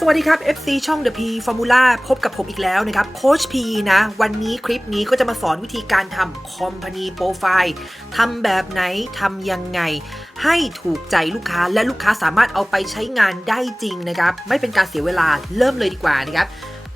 สวัสดีครับ FC ช่อง The P Formula พบกับผมอีกแล้วนะครับโคช P นะ วันนี้คลิปนี้ก็จะมาสอนวิธีการทำ Company Profile ทำแบบไหนทำยังไง ให้ถูกใจลูกค้าและลูกค้าสามารถเอาไปใช้งานได้จริงนะครับ ไม่เป็นการเสียเวลาเริ่มเลยดีกว่านะครับ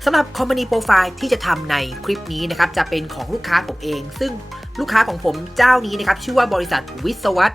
สำหรับ Company Profile ที่จะทำในคลิปนี้นะครับ จะเป็นของลูกค้าผมเอง ซึ่งลูกค้าของผมเจ้านี้นะครับ ชื่อว่าบริษัทวิศวัต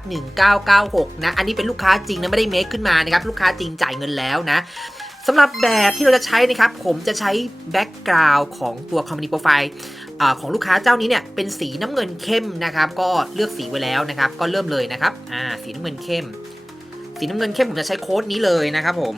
1996 นะ อันนี้เป็นลูกค้าจริงนะ ไม่ได้เมคขึ้นมานะครับ ลูกค้าจริงจ่ายเงินแล้วนะ สำหรับแบบที่เราจะใช้นะครับ ผมจะใช้แบ็กกราวด์ของตัว Company Profile ของลูกค้าเจ้านี้เนี่ยเป็นสีน้ำเงินเข้มนะครับ ก็เลือกสีไว้แล้วนะครับ ก็เริ่มเลยนะครับอ่าสีน้ำเงินเข้ม สีน้ำเงินเข้มผมจะใช้โค้ดนี้เลยนะครับผม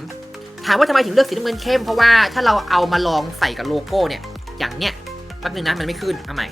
ถามว่าทำไมถึงเลือกสีน้ำเงินเข้มเพราะว่าถ้าเราเอามาลองใส่กับโลโก้เนี่ยอย่างเนี้ยแป๊บนึงนะมันไม่ขึ้นเอาใหม่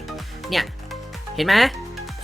เนี่ยเห็นไหม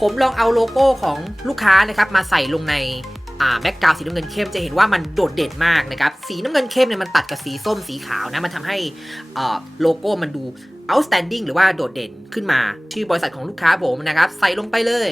ผมลองเอาโลโก้ของลูกค้านะครับมาใส่ลงใน แบ็กกราวสีน้ำเงินเข้มจะเห็นว่ามันโดดเด่นมากนะครับ สีน้ำเงินเข้มเนี่ยมันตัดกับสีส้มสีขาวนะ มันทำให้โลโก้มันดู outstanding หรือว่าโดดเด่นขึ้นมา ชื่อบริษัทของลูกค้าผมนะครับ ใส่ลงไปเลย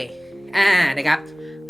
อ่านะครับ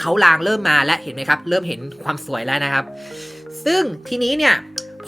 เขาลางเริ่มมาแล้วเห็นไหมครับ เริ่มเห็นความสวยแล้วนะครับ ซึ่งทีนี้เนี่ย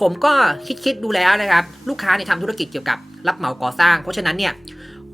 ผมก็คิดคิดดูแล้วนะครับ ลูกค้าเนี่ยทำธุรกิจเกี่ยวกับรับเหมาก่อสร้าง เพราะฉะนั้นเนี่ย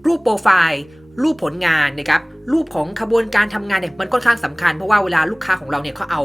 รูปโปรไฟล์ รูปผลงานนะครับรูปของขบวนการทำงานเนี่ยมันค่อนข้างสำคัญเพราะว่าเวลาลูกค้าของเราเนี่ยเขาเอา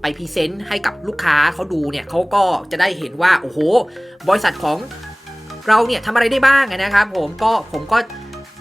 ไปพรีเซนต์ให้กับลูกค้าเขาดูเนี่ยเขาก็จะได้เห็นว่าโอ้โห บริษัทของเราเนี่ยทำอะไรได้บ้างนะครับ ผมก็ผมก็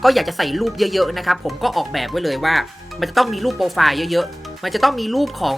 ก็อยากจะใส่รูปเยอะๆนะครับ ผมก็ออกแบบไว้เลยว่า มันจะต้องมีรูปโปรไฟล์เยอะๆ มันจะต้องมีรูปของ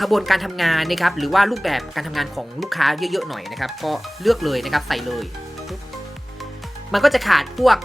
ขบวนการทำงานนะครับ หรือว่ารูปแบบการทำงานของลูกค้าเยอะๆหน่อยนะครับ ก็เลือกเลยนะครับใส่เลย มันก็จะขาดพวก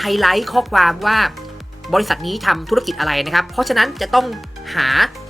ไฮไลท์ข้อความว่าบริษัทนี้ทำธุรกิจอะไรนะครับ เพราะฉะนั้นจะต้องหา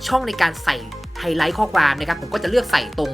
ช่องในการใส่ไฮไลท์ข้อความนะครับ ผมก็จะเลือกใส่ตรง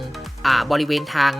บริเวณทาง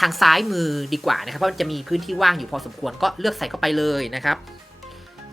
ทางซ้ายมือดีกว่านะครับ เพราะมันจะมีพื้นที่ว่างอยู่พอสมควรก็เลือกใส่เข้าไปเลยนะครับ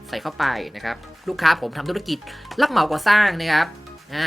ใส่เข้าไปนะครับ ลูกค้าผมทำธุรกิจรับเหมาก่อสร้างนะครับ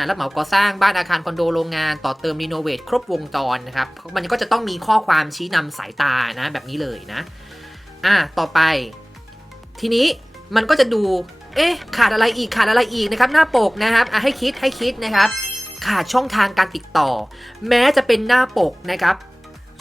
รับเหมาก่อสร้างบ้านอาคารคอนโดโรงงานต่อเติมรีโนเวทครบวงจรนะครับ มันก็จะต้องมีข้อความชี้นำสายตานะแบบนี้เลยนะ อ่าต่อไป ทีนี้มันก็จะดู เอ๊ะ ขาดอะไรอีกขาดอะไรอีกนะครับ หน้าปกนะครับอะให้คิดให้คิดนะครับ ขาดช่องทางการติดต่อ แม้จะเป็นหน้าปกนะครับ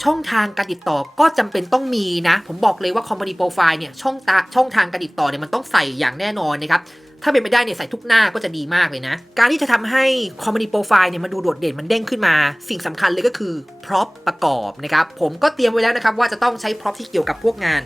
ช่องทางการติดต่อก็จำเป็นต้องมีนะ ผมบอกเลยว่า Company Profile เนี่ยช่องตาช่องทางการติดต่อเนี่ยมันต้องใส่อย่างแน่นอนนะครับถ้าเป็นไปได้เนี่ยใส่ทุกหน้าก็จะดีมากเลยนะ การที่จะทำให้ Company Profile เนี่ยมันดูโดดเด่นมันเด้งขึ้นมา สิ่งสำคัญเลยก็คือพร็อพประกอบนะครับ ผมก็เตรียมไว้แล้วนะครับว่าจะต้องใช้พร็อพที่เกี่ยวกับพวกงาน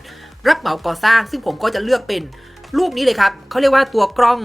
รับเหมาก่อสร้าง ซึ่งผมก็จะเลือกเป็นรูปนี้เลยครับเขาเรียกว่าตัวกล้อง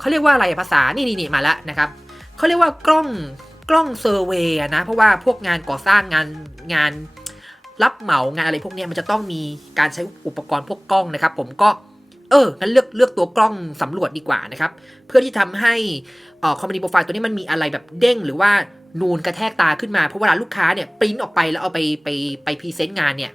เขาเรียกว่าอะไรภาษานี่นี่นมาแล้วนะครับเขาเรียกว่ากล้องกล้องเซอร์เวย์นะเพราะว่าพวกงานก่อสร้างงานงานรับเหมางานอะไรพวกนี้มันจะต้องมีการใช้อุปกรณ์พวกกล้องนะครับ ผมก็เอองั้นเลือกเลือกตัวกล้องสำรวจดีกว่านะครับ เพื่อที่ทำให้อ่อคอมมานด์โปรไฟล์ตัวนี้มันมีอะไรแบบเด้ง หรือว่านูนกระแทกตาขึ้นมาเพราะเวลาลูกค้าเนี่ยปริ้นออกไปแล้วเอาไปไปไปพรีเซนต์งานเนี่ย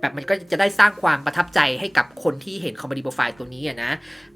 แบบมันก็จะได้สร้างความประทับใจให้กับคนที่เห็นคอมมานด์โปรไฟล์ตัวนี้นะ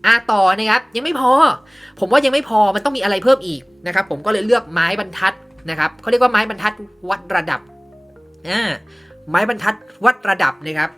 อะต่อนะครับยังไม่พอ ผมว่ายังไม่พอมันต้องมีอะไรเพิ่มอีกนะครับ ผมก็เลยเลือกไม้บรรทัดนะครับเขาเรียกว่าไม้บรรทัดวัดระดับอ่าไม้บรรทัดวัดระดับนะครับ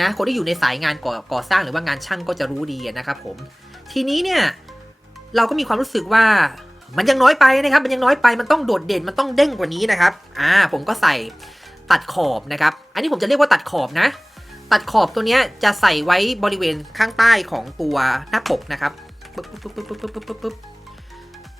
นะคนที่อยู่ในสายงานก่อก่อสร้างหรือว่างานช่างก็จะรู้ดีนะครับผมทีนี้เนี่ยเราก็มีความรู้สึกว่ามันยังน้อยไปนะครับ มันยังน้อยไปมันต้องโดดเด่นมันต้องเด้งกว่านี้นะครับอ่าผมก็ใส่ ตัดขอบนะครับ อันนี้ผมจะเรียกว่าตัดขอบนะ ตัดขอบตัวนี้จะใส่ไว้บริเวณข้างใต้ของตัวหน้าปกนะครับ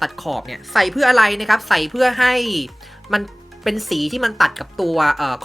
ตัดขอบเนี่ยใส่เพื่ออะไรนะครับ ใส่เพื่อให้มันเป็นสีที่มันตัดกับตัว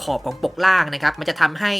ขอบของปกล่างนะครับ มันจะทำให้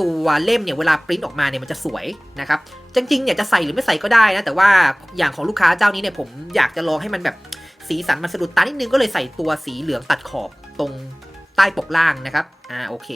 ตัวเล่มเนี่ยเวลาปริ้นออกมาเนี่ยมันจะสวยนะครับ จริงๆเนี่ยจะใส่หรือไม่ใส่ก็ได้นะ แต่ว่าอย่างของลูกค้าเจ้านี้เนี่ยผมอยากจะลองให้มันแบบสีสันมันสะดุดตานิดนึงก็เลยใส่ตัวสีเหลืองตัดขอบตรง ใต้ปกล่างนะครับ อ่าโอเค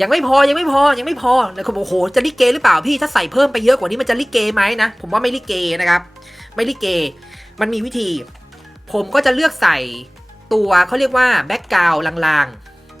ยังไม่พอยังไม่พอยังไม่พอแล้วเขาบอกโอ้โหจะลิเกหรือเปล่าพี่ถ้าใส่เพิ่มไปเยอะกว่านี้มันจะลิเกไหมนะผมว่าไม่ลิเกนะครับ ไม่ลิเก มันมีวิธี ผมก็จะเลือกใส่ตัวเขาเรียกว่าแบ็กกราวลาง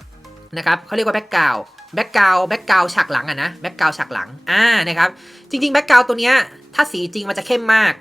ๆนะครับเขาเรียกว่าแบ็กกราวแบ็กกราวแบ็กกราวฉากหลังอะนะแบ็กกราวฉากหลังอ่านะครับจริงๆแบ็กกราวตัวเนี้ยถ้าสีจริงมันจะเข้มมาก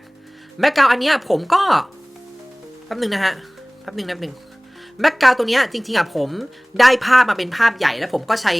แบ็กกราวอันเนี้ยผมก็แป๊บหนึ่งนะฮะแป๊บหนึ่งแป๊บหนึ่ง แบ็กกราวตัวนี้จริงๆอะผมได้ภาพมาเป็นภาพใหญ่แล้วผมก็ใช้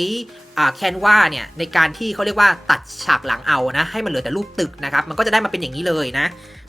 แคนวาเนี่ยในการที่เขาเรียกว่าตัดฉากหลังเอานะ ให้มันเหลือแต่รูปตึกนะครับ มันก็จะได้มาเป็นอย่างนี้เลยนะ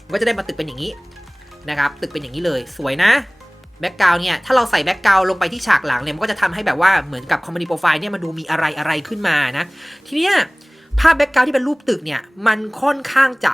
มันก็จะได้มาตึกเป็นอย่างนี้นะครับตึกเป็นอย่างนี้เลยสวยนะแบ็กกราวเนี่ยถ้าเราใส่แบ็กกราวลงไปที่ฉากหลังเนี่ยมันก็จะทำให้แบบว่าเหมือนกับคอม p านีโปรไฟล์เนี่ยมันดูมีอะไรอะไรขึ้นมานะ ทีเนี้ยภาพแบ็กกราวที่เป็นรูปตึกเนี่ยมันค่อนข้างจะ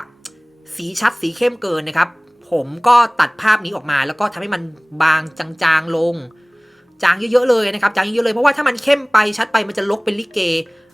สีชัดสีเข้มเกินนะครับ ผมก็ตัดภาพนี้ออกมา แล้วก็ทำให้มันบางจางๆลง จางเยอะๆเลยนะครับจางเยอะๆเลยเพราะว่าถ้ามันเข้มไปชัดไปมันจะลกเป็นลิเก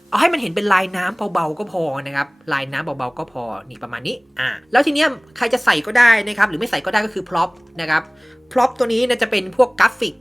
เอาให้มันเห็นเป็นลายน้ำเบาๆก็พอนะครับลายน้ำเบาๆก็พอนี่ประมาณนี้อ่าแล้วทีเนี้ยใครจะใส่ก็ได้นะครับหรือไม่ใส่ก็ได้ก็คือพร็อพนะครับพร็อพตัวนี้นะจะเป็นพวกกราฟิก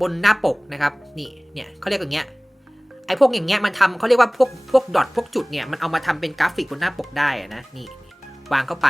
บนหน้าปกนะครับนี่เนี่ยเขาเรียกอย่างเงี้ยไอ้พวกอย่างเงี้ยมันทำเขาเรียกว่าพวกพวกดอทพวกจุดเนี่ยมันเอามาทำเป็นกราฟิกบนหน้าปกได้นะนี่วางเข้าไป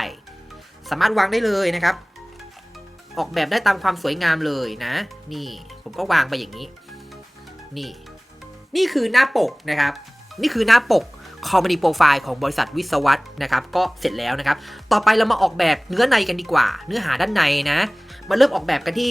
สามารถวางได้เลยนะครับ ออกแบบได้ตามความสวยงามเลยนะ นี่ผมก็วางไปอย่างนี้ นี่ นี่คือหน้าปกนะครับ นี่คือหน้าปกคอม p านีโปรไฟล์ของบริษัทวิศวัตนะครับก็เสร็จแล้วนะครับ ต่อไปเรามาออกแบบเนื้อในกันดีกว่า เนื้อหาด้านในนะ มาเริ่มออกแบบกันที่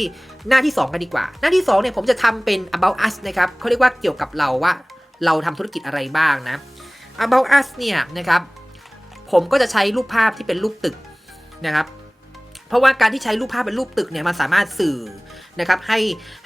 หน้าที่ 2 กันดีกว่า หน้าที่2เนี่ยผมจะทำเป็น about us นะครับเขาเรียกว่าเกี่ยวกับเราว่า เราทำธุรกิจอะไรบ้างนะ about us เนี่ยนะครับ ผมก็จะใช้รูปภาพที่เป็นรูปตึก นะครับเพราะว่าการที่ใช้รูปภาพเป็นรูปตึกเนี่ยมันสามารถสื่อนะครับให้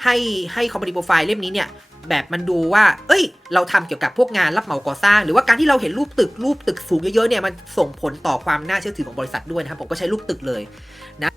ให้ให้คอมพานีโปรไฟล์เล่มนี้เนี่ยแบบมันดูว่า เอ้ย เราทำเกี่ยวกับพวกงานรับเหมาก่อสร้าง หรือว่าการที่เราเห็นรูปตึกรูปตึกสูงเยอะๆเนี่ยมันส่งผลต่อความน่าเชื่อถือของบริษัทด้วยนะครับผมก็ใช้รูปตึกเลยนะ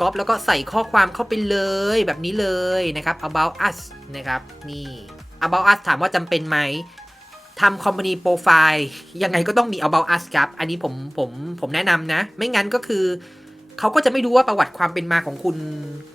ก๊อปแล้วก็ใส่ข้อความเข้าไปเลยแบบนี้เลยนะครับ about us นะครับนี่ about us ถามว่าจำเป็นไหม ทำ company profile ยังไงก็ต้องมี about us ครับ อันนี้ผมผมผมแนะนำนะ ไม่งั้นก็คือ เขาก็จะไม่รู้ว่าประวัติความเป็นมาของคุณ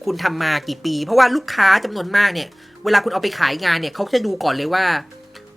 คุณทำมากี่ปี เพราะว่าลูกค้าจำนวนมากเนี่ย เวลาคุณเอาไปขายงานเนี่ยเขาจะดูก่อนเลยว่า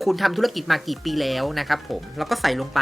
คุณทำธุรกิจมากี่ปีแล้วนะครับผมแล้วก็ใส่ลงไป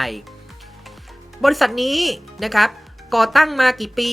บริษัทนี้นะครับ ก่อตั้งมากี่ปี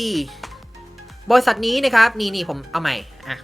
บริษัทนี้นะครับ นี่นี่ผมเอาใหม่อะ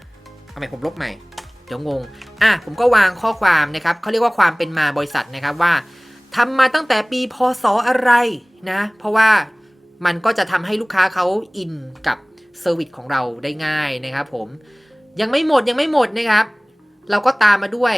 เอาใหม่ผมลบใหม่ เดี๋ยวงง อะผมก็วางข้อความนะครับเขาเรียกว่าความเป็นมาบริษัทนะครับว่าทำมาตั้งแต่ปีพศอะไรนะ เพราะว่ามันก็จะทำให้ลูกค้าเขาอินกับเซอร์วิสของเราได้ง่ายนะครับผมยังไม่หมดยังไม่หมดนะครับ เราก็ตามมาด้วย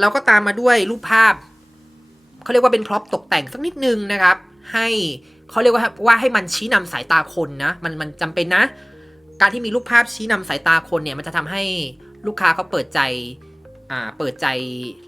เราก็ตามมาด้วยรูปภาพเขาเรียกว่าเป็นพร็อพตกแต่งสักนิดนึงนะครับ ให้เขาเรียกว่าว่าให้มันชี้นำสายตาคนนะ มันมันจำเป็นนะ การที่มีรูปภาพชี้นำสายตาคนเนี่ยมันจะทำให้ลูกค้าเขาเปิดใจอ่าเปิดใจ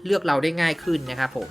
เลือกเราได้ง่ายขึ้นนะครับผม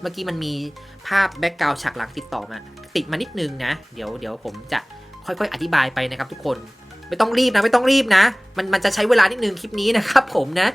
เมื่อกี้มันมีภาพแบ็กกราวฉากหลังติดต่อมาติดมานิดนึงนะ เดี๋ยวเดี๋ยวผมจะค่อยๆ อธิบายไปนะครับทุกคนไม่ต้องรีบนะไม่ต้องรีบนะ มันมันจะใช้เวลานิดนึงคลิปนี้นะครับผมนะ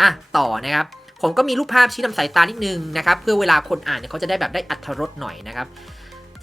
อะต่อนะครับผมก็มีรูปภาพชี้นำสายตานิดนึงนะครับเพื่อเวลาคนอ่านเนี่ยเขาจะได้แบบได้อัธรสหน่อยนะครับ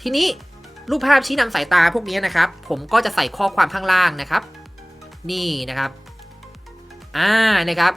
ทีนี้รูปภาพชี้นำสายตาพวกนี้นะครับผมก็จะใส่ข้อความข้างล่างนะครับ นี่นะครับ อ่านะครับ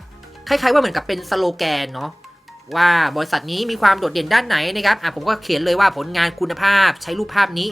คล้ายๆว่าเหมือนกับเป็นสโลแกนเนาะว่าบริษัทนี้มีความโดดเด่นด้านไหนนะครับอะผมก็เขียนเลยว่าผลงานคุณภาพใช้รูปภาพนี้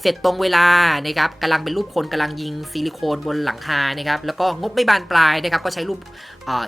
เสร็จตรงเวลานะครับกำลังเป็นรูปคนกำลังยิงซิลิโคนบนหลังคานะครับแล้วก็งบไม่บานปลายนะครับก็ใช้รูป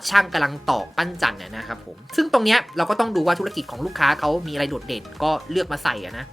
ช่างกำลังตอกปั้นจันน่ะนะครับผมซึ่งตรงเนี้ยเราก็ต้องดูว่าธุรกิจของลูกค้าเขามีอะไรโดดเด่นก็เลือกมาใส่นะ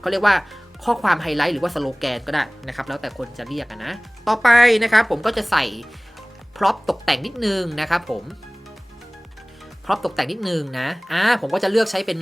เขาเรียกว่า ข้อความไฮไลท์หรือว่าสโลแกนก็ได้นะครับ แล้วแต่คนจะเรียกนะ ต่อไปนะครับผมก็จะใส่พร็อพตกแต่งนิดนึงนะครับผมพร็อพตกแต่งนิดนึงนะอ่าผมก็จะเลือกใช้เป็น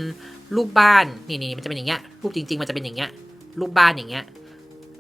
รูปบ้านนี่นี่มันจะเป็นอย่างเงี้ยรูปจริง ๆ มันจะเป็นอย่างเงี้ยรูปบ้านอย่างเงี้ย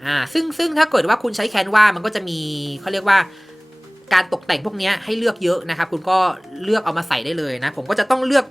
อ่าซึ่งซึ่งถ้าเกิดว่าคุณใช้แคนวามันก็จะมีเขาเรียกว่าการตกแต่งพวกนี้ให้เลือกเยอะนะครับ คุณก็เลือกเอามาใส่ได้เลยนะ ผมก็จะต้องเลือก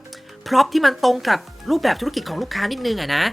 พร็อพที่มันตรงกับรูปแบบธุรกิจของลูกค้านิดนึงอะนะ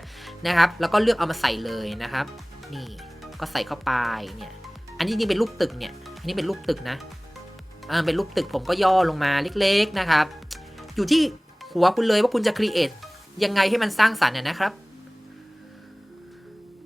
นะครับ แล้วก็เลือกเอามาใส่เลยนะครับ นี่ก็ใส่เข้าไปเนี่ยอันนี้จริงเป็นรูปตึกเนี่ยอันนี้เป็นรูปตึกนะอ่าเป็นรูปตึกผมก็ย่อลงมาเล็กๆนะครับ อยู่ที่หัวคุณเลยว่าคุณจะครีเอทยังไงให้มันสร้างสรรค์น่ะนะครับ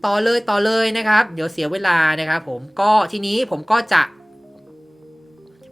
ต่อเลยต่อเลยนะครับ เดี๋ยวเสียเวลานะครับ ผมก็ทีนี้ผมก็จะ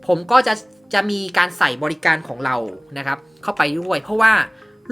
ผมก็จะ จะมีการใส่บริการของเรานะครับ เข้าไปด้วย เพราะว่า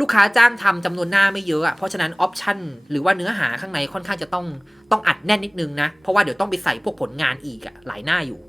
ลูกค้าจ้างทำจำนวนหน้าไม่เยอะอะเพราะฉะนั้นออปชันหรือว่าเนื้อหาข้างในค่อนข้างจะต้องต้องอัดแน่นนิดนึงนะ เพราะว่าเดี๋ยวต้องไปใส่พวกผลงานอีกอะหลายหน้าอยู่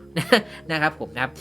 นะครับผมนะครับ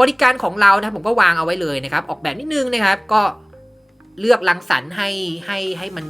บริการของเรานะผมก็วางเอาไว้เลยนะครับ ออกแบบนิดนึงนะครับ ก็เลือกรังสรรค์ให้ให้ให้มัน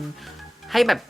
ให้แบบ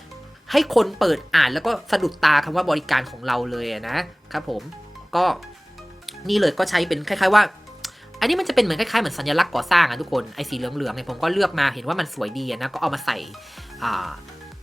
ให้คนเปิดอ่านแล้วก็สะดุดตาคำว่าบริการของเราเลยนะครับผมก็นี่เลยก็ใช้เป็นคล้าย ๆว่า อันนี้มันจะเป็นเหมือนคล้ายๆเหมือนสัญลักษณ์ก่อสร้างอะทุกคนไอ้สีเหลืองๆเนี่ยผมก็เลือกมาเห็นว่ามันสวยดีนะก็เอามาใส่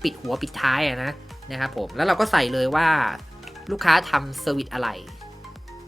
ปิดหัวปิดท้ายอะนะนะครับผมแล้วเราก็ใส่เลยว่าลูกค้าทำเซอร์วิสอะไร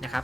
นะครับ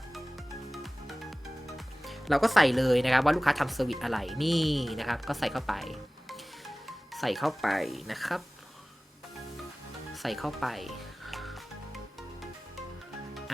เราก็ใส่เลยนะครับว่าลูกค้าทำเซอร์วิสอะไรนี่นะครับ ก็ใส่เข้าไป ใส่เข้าไปนะครับ ใส่เข้าไป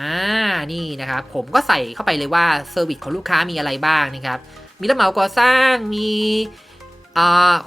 อ่านี่นะครับผมก็ใส่เข้าไปเลยว่าเซอร์วิสของลูกค้ามีอะไรบ้างนะครับ มีรับเหมาก่อสร้างมี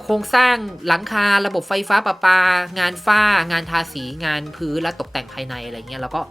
โครงสร้างหลังคาระบบไฟฟ้าประปา งานฝ้างานทาสีงานพื้นและตกแต่งภายในอะไรเงี้ยแล้วก็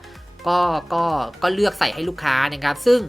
ก็ก็ก็เลือกใส่ให้ลูกค้านะครับ ซึ่ง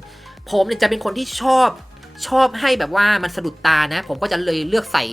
ผมเนี่ยจะเป็นคนที่ชอบชอบให้แบบว่ามันสะดุดตานะ ผมก็จะเลยเลือกใส่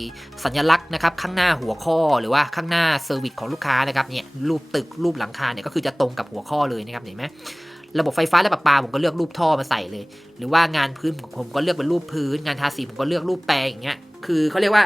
สัญลักษณ์นะครับ ข้างหน้าหัวข้อหรือว่าข้างหน้าเซอร์วิสของลูกค้านะครับเนี่ยรูปตึกรูปหลังคาเนี่ยก็คือจะตรงกับหัวข้อเลยนะครับเห็นไหม ระบบไฟฟ้าและประปาผมก็เลือกรูปท่อมาใส่เลย หรือว่างานพื้นผมก็เลือกเป็นรูปพื้น งานทาสีผมก็เลือกรูปแปลงอย่างเงี้ยคือเขาเรียกว่า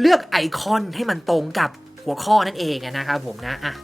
เลือกไอคอนให้มันตรงกับหัวข้อนั่นเองนะครับผมนะอะ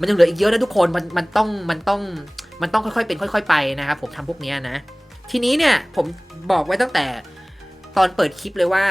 มันยังเหลืออีกเยอะนะทุกคนมันมันต้องมันต้องมันต้องค่อยๆเป็นค่อย ๆ ไปนะครับผมทำพวกเนี้ยนะ ทีนี้เนี่ยผมบอกไว้ตั้งแต่ตอนเปิดคลิปเลยว่า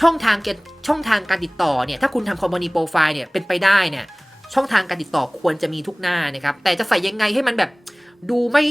ช่องทางเกช่องทางการติดต่อเนี่ยถ้าคุณทำคอมมูนิโปรไฟล์เนี่ยเป็นไปได้เนี่ยช่องทางการติดต่อควรจะมีทุกหน้านะครับแต่จะใส่ยังไงให้มันแบบ ดูไม่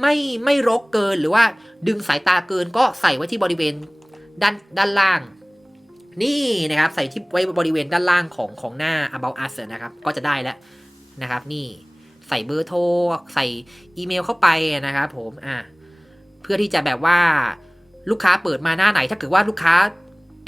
ไม่ไม่รกเกินหรือว่าดึงสายตาเกินก็ใส่ไว้ที่บริเวณด้านด้านล่าง นี่นะครับใส่ที่ไว้บริเวณด้านล่างของของหน้า about us นะครับก็จะได้แล้วนะครับนี่ใส่เบอร์โทรใส่อีเมลเข้าไปนะครับผมอะเพื่อที่จะแบบว่าลูกค้าเปิดมาหน้าไหน ถ้าเกิดว่าลูกค้า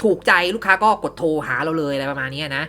ถูกใจลูกค้าก็กดโทรหาเราเลยอะไรประมาณนี้นะ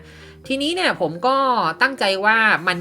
ทีนี้เนี่ยผมก็ตั้งใจว่ามัน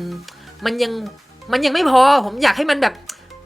มันยัง มันยังไม่พอผมอยากให้มันแบบ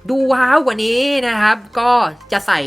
ดูว้าวกว่านี้นะครับ ก็จะใส่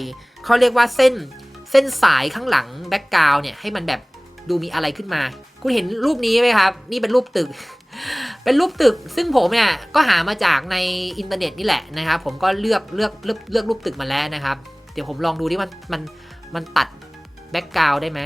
เขาเรียกว่าเส้นเส้นสายข้างหลังแบ็กกราวเนี่ยให้มันแบบดูมีอะไรขึ้นมา คุณเห็นรูปนี้ไหมครับ นี่เป็นรูปตึก เป็นรูปตึก ซึ่งผมเนี่ยก็หามาจากในอินเทอร์เน็ตนี่แหละนะครับ ผมก็เลือกเลือกเลือกเลือกรูปตึกมาแล้วนะครับ เดี๋ยวผมลองดูดิมันมันมันตัดแบ็กกราวได้ไหม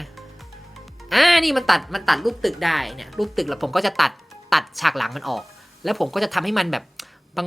อ่านี่มันตัดมันตัดรูปตึกได้เนี่ยรูปตึกแล้วผมก็จะตัดตัดฉากหลังมันออก แล้วผมก็จะทำให้มันแบบบา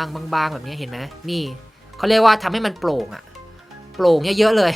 งๆบางๆแบบนี้เห็นไหมนี่เขาเรียกว่าทำให้มันโปร่งอะโปร่งเยอะๆเลย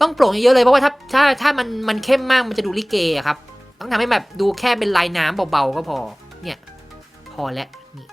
ต้องโปร่งเยอะๆเลยเพราะว่าถ้าถ้าถ้ามันมันเข้มมากมันจะดูลิเกอะครับ ต้องทำให้แบบดูแค่เป็นลายน้ำเบาๆก็พอเนี่ยพอแล้วนี่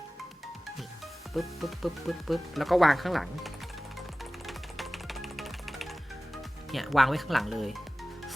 นี่ปึ๊บปึ๊บปึ๊บปึ๊บปึ๊บแล้วก็วางข้างหลังเนี่ยวางไว้ข้างหลังเลย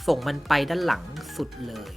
ส่งมันไปด้านหลังสุดเลย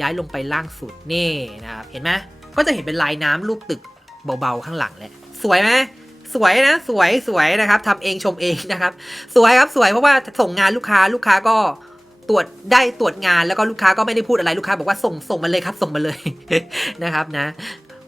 ย้ายลงไปล่างสุดนี่นะครับเห็นไหมก็จะเห็นเป็นลายน้ำรูปตึกเบาๆข้างหลังแหละสวยไหมสวยนะสวยสวยนะครับทำเองชมเองนะครับ สวยครับสวยเพราะว่าส่งงานลูกค้าลูกค้าก็ตรวจได้ตรวจงานแล้วก็ลูกค้าก็ไม่ได้พูดอะไรลูกค้าบอกว่าส่งส่งมาเลยครับ ส่งมาเลยนะครับนะ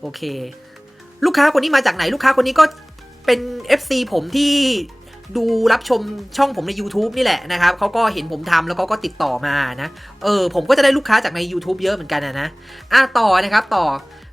โอเค ลูกค้าคนนี้มาจากไหนลูกค้าคนนี้ก็เป็น FC ผมที่ ดูรับชมช่องผมใน YouTube นี่แหละนะครับเขาก็เห็นผมทำแล้วเขาก็ติดต่อมานะ เออ ผมก็จะได้ลูกค้าจากใน YouTube เยอะเหมือนกันนะนะอะต่อนะครับต่อ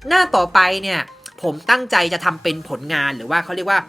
หน้าต่อไปเนี่ยผมตั้งใจจะทำเป็นผลงานหรือว่าเขาเรียกว่า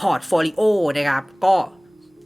พอร์ตโฟลิโอนะครับก็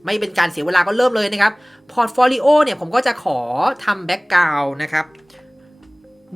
ไม่เป็นการเสียเวลาก็เริ่มเลยนะครับพอร์ตโฟลิโอเนี่ยผมก็จะขอทำแบ็กกราวน์นะครับ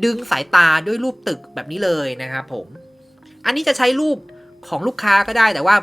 ดึงสายตาด้วยรูปตึกแบบนี้เลยนะครับผม อันนี้จะใช้รูปของลูกค้าก็ได้แต่ว่า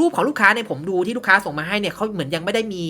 รูปของลูกค้าเนี่ยผมดูที่ลูกค้าส่งมาให้เนี่ยเขาเหมือนยังไม่ได้มี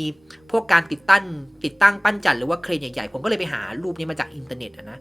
พวกการติดตั้งติดตั้งปั้นจันหรือว่าเครนใหญ่ๆ ผมก็เลยไปหารูปนี้มาจากอินเทอร์เน็ตนะ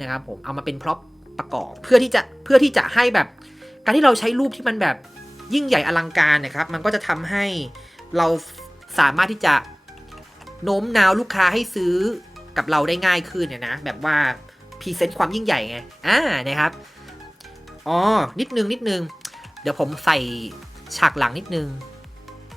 นะครับผมเอามาเป็นพร็อพประกอบเพื่อที่จะเพื่อที่จะให้แบบ การที่เราใช้รูปที่มันแบบยิ่งใหญ่อลังการนะครับมันก็จะทำให้เราสามารถที่จะโน้มน้าวลูกค้าให้ซื้อกับเราได้ง่ายขึ้นเนี่ยนะแบบว่าพรีเซนต์ความยิ่งใหญ่ไงอ่านะครับอ๋อนิดนึงนิดนึง เดี๋ยวผมใส่ ฉากหลังนิดนึง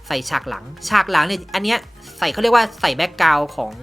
ใส่ฉากหลัง ฉากหลังเนี่ยอันเนี้ยใส่เขาเรียกว่าใส่แบ็กกราวของ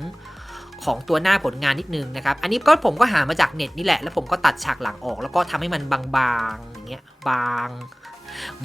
ของตัวหน้าผลงานนิดนึงนะครับ อันนี้ก็ผมก็หามาจากเน็ตนี่แหละ แล้วผมก็ตัดฉากหลังออก แล้วก็ทำให้มันบางๆอย่างเงี้ย บาง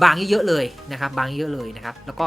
บางเยอะๆเลยนะครับ บางเยอะเลยนะครับ แล้วก็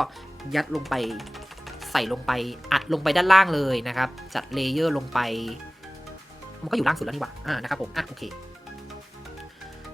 ยัดลงไปใส่ลงไป อัดลงไปด้านล่างเลยนะครับ จัดเลเยอร์ลงไป มันก็อยู่ล่างสุดแล้วนี่หว่า อ่า นะครับผม อะ โอเค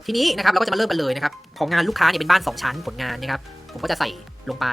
ทีนี้นะครับเราก็จะมาเริ่มกันเลยนะครับ ของงานลูกค้าเนี่ยเป็นบ้าน 2 ชั้นผลงานนะครับ ผมก็จะใส่ลงไป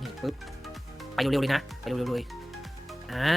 นี่ปึ๊บ ไปเร็วๆเลยนะ ไปเร็วๆเลย อ่า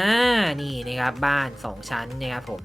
นี่นะครับ บ้าน 2 ชั้นนะครับผม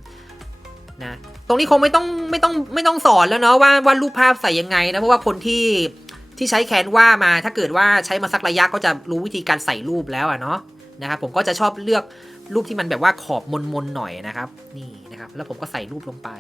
นะ ตรงนี้คงไม่ต้องไม่ต้องไม่ต้องสอนแล้วเนาะว่าว่ารูปภาพใส่ยังไงนะ เพราะว่าคนที่ที่ใช้แคนว่ามา ถ้าเกิดว่าใช้มาสักระยะก็จะรู้วิธีการใส่รูปแล้วอะเนาะ นะครับผมก็จะชอบเลือกรูปที่มันแบบว่าขอบมนๆหน่อยนะครับ นี่นะครับ แล้วผมก็ใส่รูปลงไป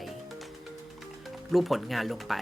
รูปผลงานลงไป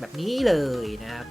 แบบนี้เลยนะครับ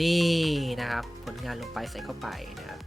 นี่นะครับผลงานลงไปใส่เข้าไปนะครับ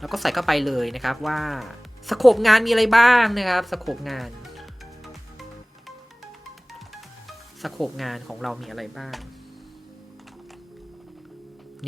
แล้วก็ใส่เข้าไปเลยนะครับว่าสโคปงานมีอะไรบ้างนะครับสโคปงานสโคปงานของเรามีอะไรบ้าง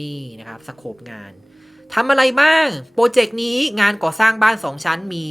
นี่นะครับสโคปงานทำอะไรบ้าง โปรเจกต์นี้งานก่อสร้างบ้านสองชั้นมี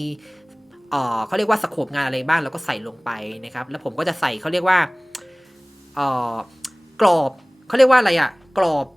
เออเขาเรียกว่าสโคปงานอะไรบ้างแล้วก็ใส่ลงไปนะครับ แล้วผมก็จะใส่เขาเรียกว่าเออกรอบเขาเรียกว่าอะไรอะกรอบ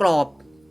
กรอบ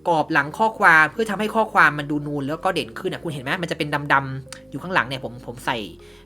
กรอบหลังข้อความเพื่อทำให้ข้อความมันดูนูนแล้วก็เด่นขึ้นอะคุณเห็นไหมมันจะเป็นดำๆอยู่ข้างหลังเนี่ยผมผมใส่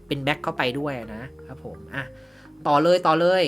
เป็นแบ็คเข้าไปด้วยนะครับผมอะต่อเลยต่อเลย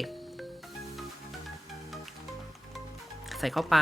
ใส่เข้าไป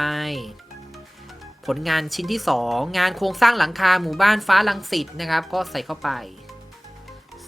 ผลงานชิ้นที่ 2 งานโครงสร้างหลังคาหมู่บ้านฟ้าลังสิตนะครับ ก็ใส่เข้าไป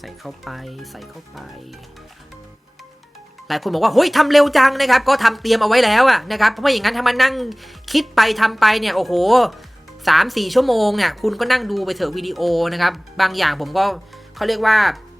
ส่เข้าไปใส่เข้าไป หลายคนบอกว่าเฮ้ยทำเร็วจังนะครับ ก็ทำเตรียมเอาไว้แล้วอะนะครับเพราะไม่อย่างนั้นถ้ามานั่งคิดไปทำไปเนี่ยโอ้โหสามสี่ชั่วโมงเนี่ยคุณก็นั่งดูไปเถอะวิดีโอนะครับ บางอย่างผมก็เขาเรียกว่า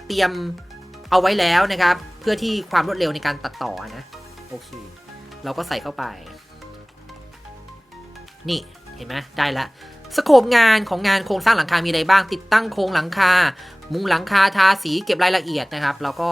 เตรียมเอาไว้แล้วนะครับ เพื่อที่ความรวดเร็วในการตัดต่อนะโอเคเราก็ใส่เข้าไป นี่เห็นไหมได้ละสโคปงานของงานโครงสร้างหลังคามีอะไรบ้าง ติดตั้งโครงหลังคา มุงหลังคาทาสีเก็บรายละเอียดนะครับ แล้วก็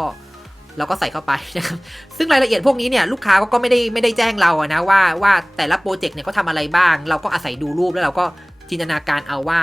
เราก็ใส่เข้าไปนะครับ ซึ่งรายละเอียดพวกนี้เนี่ยลูกค้าก็ไม่ได้ไม่ได้แจ้งเราอะนะว่าว่าแต่ละโปรเจกต์เนี่ยเขาทำอะไรบ้าง เราก็อาศัยดูรูปแล้วเราก็จินตนาการเอาว่า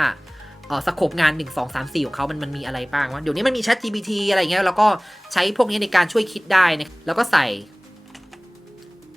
เออสโคปงาน 1 2 3 4 ของเขามันมันมีอะไรบ้างวะเดี๋ยวนี้มันมี Chat GPT อะไรเงี้ยเราก็ใช้พวกนี้ในการช่วยคิดได้นะแล้วก็ใส่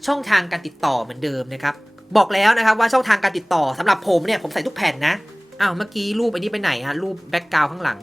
ช่องทางการติดต่อเหมือนเดิมนะครับ บอกแล้วนะครับว่าช่องทางการติดต่อสำหรับผมเนี่ยผมใส่ทุกแผ่นนะอ้าวเมื่อกี้รูปอันนี้ไปไหนฮะรูปแบ็กกราวข้างหลัง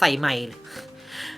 ใส่ใหม่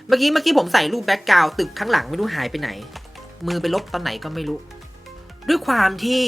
เมื่อกี้เมื่อกี้ผมใส่รูปแบ็กกราวตึกข้างหลังไม่รู้หายไปไหน มือไปลบตอนไหนก็ไม่รู้ ด้วยความที่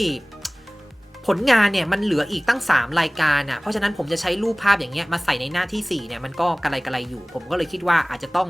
ผลงานเนี่ยมันเหลืออีกตั้ง 3 รายการอะ เพราะฉะนั้นผมจะใช้รูปภาพอย่างเงี้ยมาใส่ในหน้าที่ 4 เนี่ยมันก็กระไรกระไรอยู่ ผมก็เลยคิดว่าอาจจะต้อง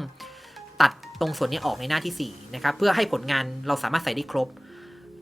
ตัดตรงส่วนนี้ออกในหน้าที่ 4 นะครับ เพื่อให้ผลงานเราสามารถใส่ได้ครบ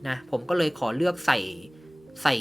นะผมก็เลยขอเลือกใส่ใส่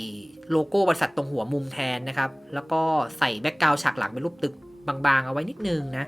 โลโก้บริษัทตรงหัวมุมแทนนะครับ แล้วก็ใส่แบ็กกราวฉากหลังเป็นรูปตึก บางๆเอาไว้นิดนึงนะ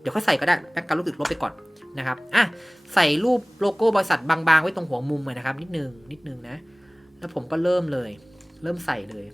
เดี๋ยวค่อยใส่ก็ได้แบ็กกราวรูปตึกลบไปก่อนนะครับ อะ ใส่รูปโลโก้บริษัทบางๆ ไว้ตรงหัวมุมนะครับ นิดนึงนิดนึงนะ แล้วผมก็เริ่มเลย เริ่มใส่เลย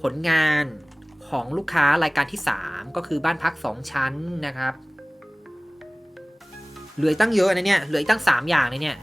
ผลงานของลูกค้ารายการที่ 3 ก็คือบ้านพัก 2 ชั้นนะครับ เหลือตั้งเยอะนะเนี่ย เหลืออกตั้ง 3 อย่างเลยเนี่ย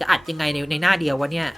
จะอัดยังไงในในหน้าเดียววะเนี่ย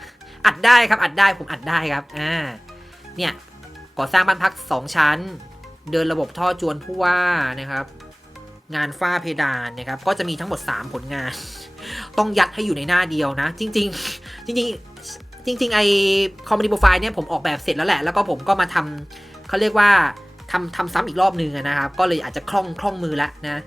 อัดได้ครับ อัดได้ ผมอัดได้ครับ อ่า เนี่ย ก่อสร้างบ้านพัก 2 ชั้น เดินระบบท่อจวนผู้ว่านะครับ งานฝ้าเพดานนะครับ ก็จะมีทั้งหมด 3 ผลงาน ต้องยัดให้อยู่ในหน้าเดียวนะ จริง ๆ จริง ๆ จริง ๆ ไอคอมม n นิโปรไฟล์เนี่ยผมออกแบบเสร็จแล้วแหละ แล้วก็ผมก็มาทำเขาเรียกว่าทำทำซ้ำอีกรอบนึงนะครับ ก็เลยอาจจะคล่องคล่องมือแล้วนะ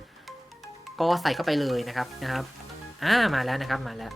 ก็ใส่เข้าไปเลยนะครับนะครับอ่ามาแล้วนะครับมาแล้ว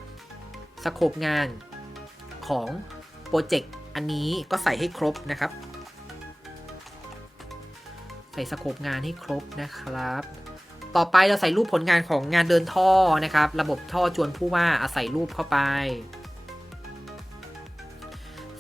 สโคปงานของโปรเจกต์อันนี้ก็ใส่ให้ครบนะครับ ส่สโคปงานให้ครบนะครับ ต่อไปเราใส่รูปผลงานของงานเดินท่อนะครับ ระบบท่อจวนผู้ว่าอาศัยรูปเข้าไป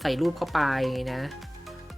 ใส่รูปเข้าไปนะ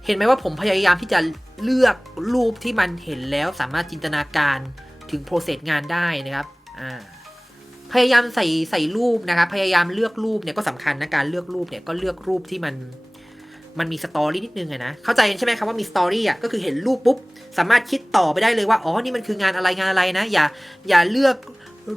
เห็นไหมว่าผมพยายามที่จะเลือกรูปที่มันเห็นแล้วสามารถจินตนาการถึงโปรเซสงานได้นะครับอ่าพยายามใส่ใส่รูปนะครับ พยายามเลือกรูปเนี่ยก็สำคัญนะการเลือกรูปเนี่ยก็เลือกรูปที่มัน มันมีสตอรี่นิดนึงอะนะ เข้าใจใช่ไหมครับว่ามีสตอรี่อะก็คือเห็นรูปปุ๊บ สามารถคิดต่อไปได้เลยว่า อ๋อ นี่มันคืองานอะไรงานอะไรนะ อย่า อย่าเลือก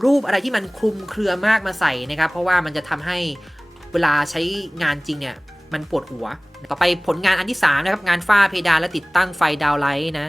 รูปอะไรที่มันคลุมเครือมากมาใส่นะครับ เพราะว่ามันจะทำให้เวลาใช้งานจริงเนี่ย มันปวดหัว ต่อไปผลงานอันที่3นะครับ งานฝ้าเพดานและติดตั้งไฟดาวไลท์นะ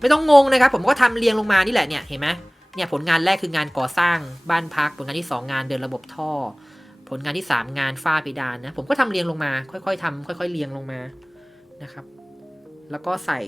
ไม่ต้องงงนะครับ ผมก็ทำเรียงลงมานี่แหละเนี่ย เห็นไหมเนี่ยผลงานแรกคืองานก่อสร้างบ้านพัก ผลงานที่ 2 งานเดินระบบท่อ ผลงานที่ 3 งานฝ้าเพดานนะ ผมก็ทำเรียงลงมา ค่อยๆทำค่อย ๆเรียงลงมานะครับ แล้วก็ใส่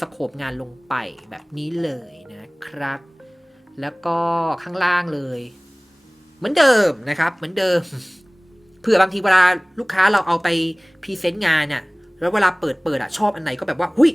สโคปงานลงไปแบบนี้เลยนะครับ แล้วก็ข้างล่างเลย เหมือนเดิมนะครับ เหมือนเดิมเผื่อบางทีเวลาลูกค้าเราเอาไปพรีเซนต์งานเนี่ยแล้วเวลาเปิดเปิดอะชอบอันไหนก็แบบว่าหุย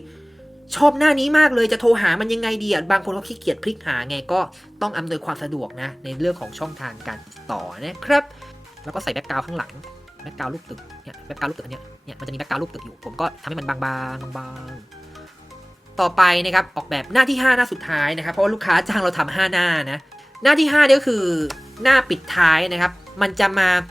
ชอบหน้านี้มากเลยจะโทรหามันยังไงดีอะบางคนเขาขี้เกียจคลิกหาไงก็ต้องอำนวยความสะดวกนะ ในเรื่องของช่องทางการติดต่อนะครับ แล้วก็ใส่แบ็กกราวข้างหลังแบ็กกราวรูปตึกเนี่ยแบ็กกราวรูปตึกอันเนี้ยเนี่ยมันจะมีแบ็กกราวรูปตึกอยู่ ผมก็ทำให้มันบางๆบางๆต่อไปนะครับออกแบบหน้าที่ 5 หน้าสุดท้ายนะครับเพราะว่าลูกค้าจ้างเราทำห้าหน้านะหน้าที่5เนี่ยก็คือหน้าปิดท้ายนะครับ มันจะมา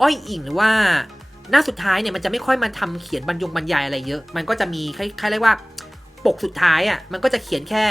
อ้อยอิงหรือว่าหน้าสุดท้ายเนี่ยมันจะไม่ค่อยมาทำเขียนบรรยงบรรยายอะไรเยอะ มันก็จะมีคล้ายๆเรียกว่าปกสุดท้ายอะ่ะมันก็จะเขียนแค่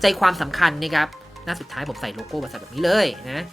ใจความสำคัญนะครับหน้าสุดท้ายผมใส่โลโก้บริษัทแบบนี้เลยนะ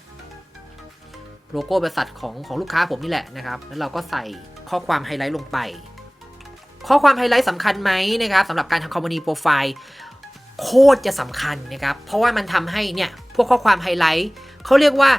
โลโก้บริษัทของของลูกค้าผมนี่แหละนะครับ แล้วเราก็ใส่ข้อความไฮไลท์ลงไป ข้อความไฮไลท์สำคัญไหมนะครับสำหรับการทำคอมมูนิโปรไฟล์โคตรจะสำคัญนะครับ เพราะว่ามันทำให้เนี่ย พวกข้อความไฮไลท์เขาเรียกว่า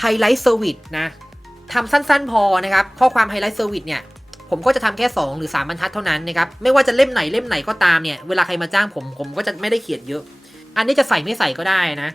ไฮไลท์เซอร์วิสนะทำสั้นๆพอนะครับ ข้อความไฮไลท์เซอร์วิสเนี่ย ผมก็จะทำแค่ 2 หรือ 3 บรรทัดเท่านั้นนะครับ ไม่ว่าจะเล่มไหนเล่มไหนก็ตามเนี่ย เวลาใครมาจ้างผมผมก็จะไม่ได้เขียนเยอะ อันนี้จะใส่ไม่ใส่ก็ได้นะ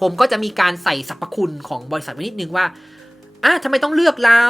ผมก็จะมีการใส่สรรพคุณของบริษัทไว้นิดนึงว่าอะทำไมต้องเลือกเรา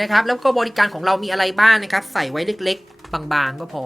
นะครับ แล้วก็บริการของเรามีอะไรบ้างนะครับ ใส่ไว้เล็กๆ บางๆก็พอ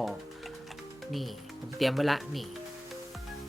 นี่ ผมเตรียมไว้ละนี่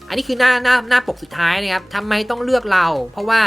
อันนี้คือหน้าหน้าหน้าปกสุดท้ายนะครับทำไมต้องเลือกเรา เพราะว่า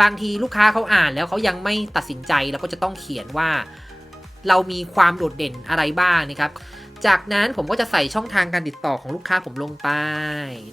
บางทีลูกค้าเขาอ่านแล้วเขายังไม่ตัดสินใจเราก็จะต้องเขียนว่า เรามีความโดดเด่นอะไรบ้างนะครับ จากนั้นผมก็จะใส่ช่องทางการติดต่อของลูกค้าผมลงไป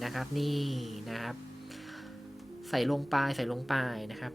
นะครับ นี่นะครับ ใส่ลงไปใส่ลงไปนะครับ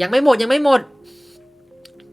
ยังไม่หมดยังไม่หมด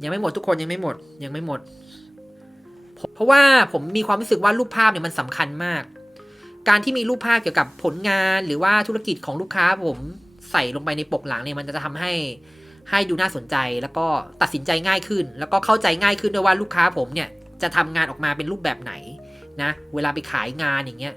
ยังไม่หมดทุกคนยังไม่หมด ยังไม่หมด เพราะว่าผมมีความรู้สึกว่ารูปภาพเนี่ยมันสำคัญมาก การที่มีรูปภาพเกี่ยวกับผลงานหรือว่าธุรกิจของลูกค้าผมใส่ลงไปในปกหลังเนี่ยมันจะทำให้ให้ดูน่าสนใจแล้วก็ตัดสินใจง่ายขึ้น แล้วก็เข้าใจง่ายขึ้นด้วยว่าลูกค้าผมเนี่ยจะทำงานออกมาเป็นรูปแบบไหนนะ เวลาไปขายงานอย่างเงี้ย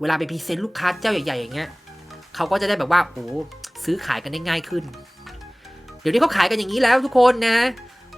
เวลาไปพรีเซนต์ลูกค้าเจ้าใหญ่ๆอย่างเงี้ย เขาก็จะได้แบบว่าโอ้ซื้อขายกันได้ง่ายขึ้น เดี๋ยวนี้เขาขายกันอย่างนี้แล้วทุกคนนะ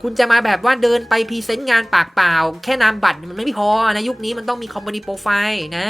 คุณจะมาแบบว่าเดินไปพรีเซนต์งานปากเปล่า แค่นามบัตรมันไม่พอนะยุคนี้มันต้องมีคอมมูนิโปรไฟล์นะ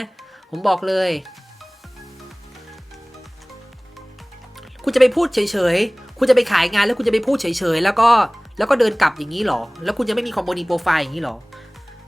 ผมบอกเลย คุณจะไปพูดเฉยๆ คุณจะไปขายงานแล้วคุณจะไปพูดเฉยๆ แล้วก็แล้วก็เดินกลับอย่างนี้หรอ แล้วคุณจะไม่มีคอมมูนิโปรไฟล์อย่างนี้หรอ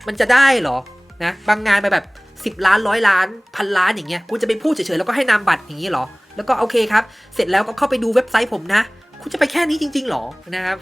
มันจะได้หรอนะ บางงานไปแบบ 10 ล้านร้อยล้านพันล้านอย่างเงี้ยคุณจะไปพูดเฉยๆแล้วก็ให้นามบัตรอย่างนี้หรอ แล้วก็โอเคครับ เสร็จแล้วก็เข้าไปดูเว็บไซต์ผมนะ คุณจะไปแค่นี้จริง ๆหรอนะครับ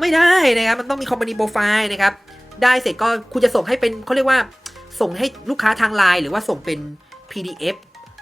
ไม่ได้นะครับมันต้องมีคอมมูนิโปรไฟล์นะครับได้เสร็จก็คุณจะส่งให้เป็นเขาเรียกว่าส่งให้ลูกค้าทางไลน์หรือว่าส่งเป็น PDF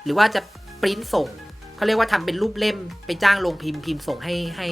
หรือว่าจะปริ้นส่งเขาเรียกว่าทำเป็นรูปเล่มไปจ้างลงพิมพ์พิมพ์ส่งให้ให้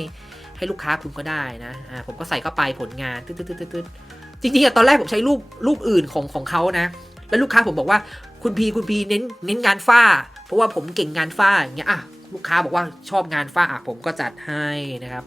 ให้ลูกค้าคุณก็ได้นะอ่าผมก็ใส่เข้าไปผลงานตึ๊ดๆๆๆจริงๆอะตอนแรกผมใช้รูปรูปอื่นของของเขานะ แล้วลูกค้าผมบอกว่าคุณพีคุณพีเน้นเน้นงานฝ้า เพราะว่าผมเก่งงานฝ้าอย่างเงี้ยอะลูกค้าบอกว่าชอบงานฝ้าอะผมก็จัดให้นะครับ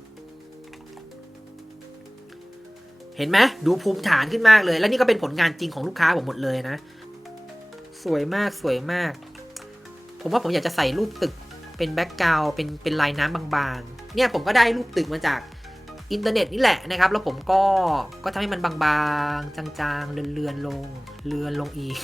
เห็นไหมดูภูมิฐานขึ้นมากเลย แล้วนี่ก็เป็นผลงานจริงของลูกค้าผมหมดเลยนะ สวยมากสวยมาก ผมว่าผมอยากจะใส่รูปตึกเป็นแบ็กกราวเป็นเป็นลายน้ำบางๆ เนี่ยผมก็ได้รูปตึกมาจาก อินเทอร์เน็ตนี่แหละนะครับ แล้วผมก็ก็ทำให้มันบางๆ จางๆ เลือนๆลงเลือนลงอีก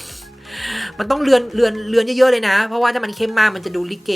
มันต้องเลือนเลือนเลือนเยอะๆเลยนะ เพราะว่าถ้ามันเข้มมากมันจะดูลิเก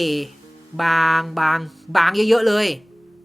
บางบางบางเยอะๆเลย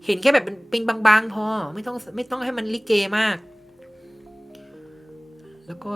เห็นแค่แบบเป็นเป็นบางๆพอไม่ต้องไม่ต้องให้มันลิเกมาก แล้วก็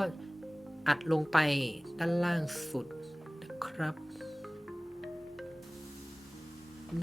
อัดลงไปด้านล่างสุดนะครับ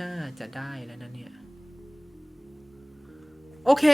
น่าจะได้แล้วนะเนี่ย โอเค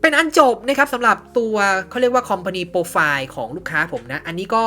เป็นอันจบนะครับสำหรับตัวเขาเรียกว่า Company Profile ของลูกค้าผมนะ อันนี้ก็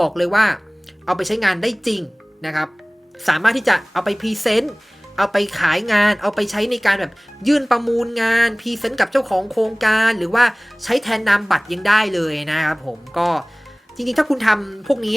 บอกเลยว่าเอาไปใช้งานได้จริงนะครับ สามารถที่จะเอาไปพรีเซนต์เอาไปขายงาน เอาไปใช้ในการแบบยื่นประมูลงานพรีเซนต์กับเจ้าของโครงการ หรือว่าใช้แทนนามบัตรยังได้เลยนะครับผมก็จริงๆ ถ้าคุณทำพวกนี้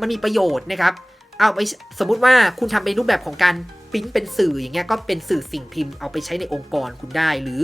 มันมีประโยชน์นะครับ เอาไปสมมุติว่าคุณทำเป็นรูปแบบของการ ปริ้นเป็นสื่ออย่างเงี้ยก็เป็นสื่อสิ่งพิมพ์เอาไปใช้ในองค์กรคุณได้ หรือ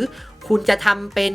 คุณจะทำเป็น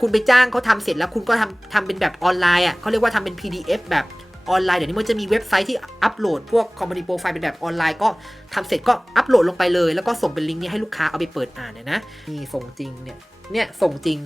คุณไปจ้างเขาทำเสร็จแล้วคุณก็ทำทำเป็นแบบออนไลน์อะเขาเรียกว่าทำเป็น PDF แบบออนไลน์เดี๋ยวนี้มันจะมีเว็บไซต์ที่อัปโหลดพวกคอมมูนิโปรไฟล์เป็นแบบออนไลน์ก็ทำเสร็จก็อัปโหลดลงไปเลย แล้วก็ส่งเป็นลิงก์นี้ให้ลูกค้าเอาไปเปิดอ่านเนี่ยนะนี่ส่งจริงเนี่ยเนี่ยส่งจริง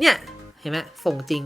เนี่ยเห็นไหมส่งจริง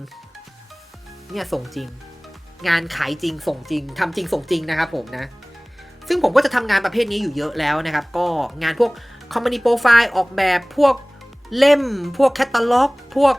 เนี่ยส่งจริง งานขายจริงส่งจริงทำจริงส่งจริงนะครับผมนะ ซึ่งผมก็จะทำงานประเภทนี้อยู่เยอะแล้วนะครับ ก็งานพวก Company Profile ออกแบบพวกเล่ม พวกแคตตาล็อก พวก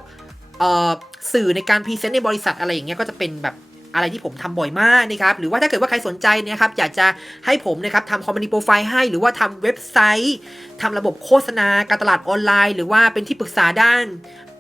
สื่อในการพรีเซนต์ในบริษัทอะไรอย่างเงี้ยก็จะเป็นแบบอะไรที่ผมทำบ่อยมากนะครับ หรือว่าถ้าเกิดว่าใครสนใจนะครับ อยากจะให้ผมนะครับทำ Company Profile ให้ หรือว่าทำเว็บไซต์ทำระบบโฆษณาการตลาดออนไลน์ หรือว่าเป็นที่ปรึกษาด้าน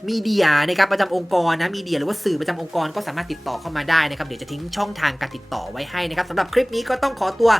มีเดียนะครับประจำองค์กรนะมีเดียหรือว่าสื่อประจำองค์กรก็สามารถติดต่อเข้ามาได้นะครับเดี๋ยวจะทิ้งช่องทางการติดต่อไว้ให้นะครับสำหรับคลิปนี้ก็ต้องขอตัว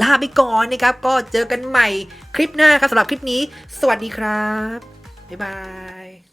ลาไปก่อนนะครับก็เจอกันใหม่คลิปหน้าครับสำหรับคลิปนี้ สวัสดีครับบ๊ายบาย